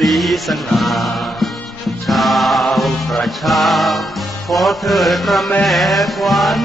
ศีสนาชาวประชา ขอเธอดพระแม่ขวัญ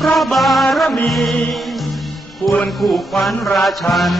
พระบารมี ควรคู่ขวัญราชัน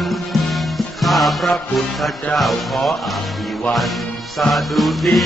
ข้าพระพุทธเจ้าขออภิวันสาดุดี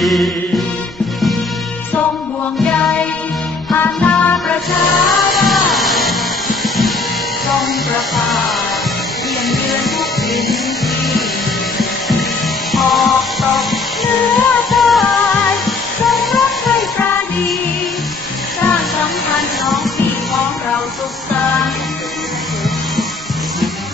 ทรงบ่วงใยอาณาประชา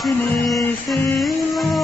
ชินีศีลา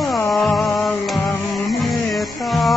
หลังเมตตา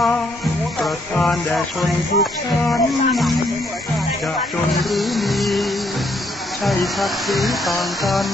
ประทานแด่ชนทุกชั้นจะจนหรือมี ใช่ชักสีต่างกัน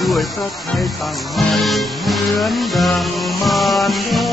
ด้วยพระไทยต่างมัเหมือนดังมารดา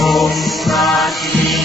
องค์ราชินี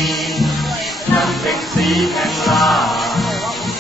นั้นเป็นสีแห่งลา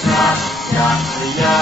ชักจักรยา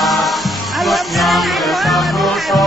งดงามเกิดตามรูสอ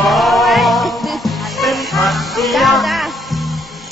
เป็นผักเสียง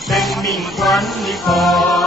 เป็นมิ่งควันนิพอ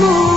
more.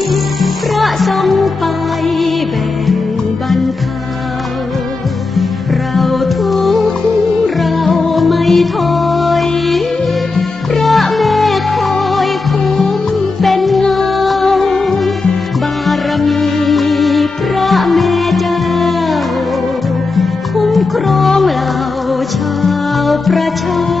ประชา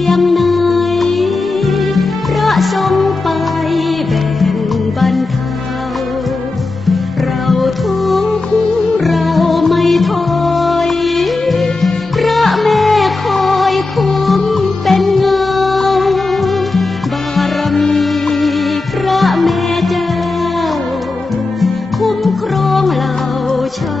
ชา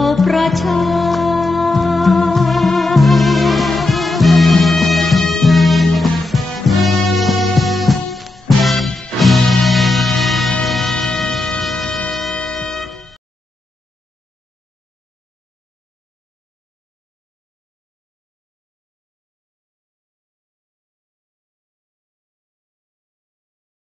วประชา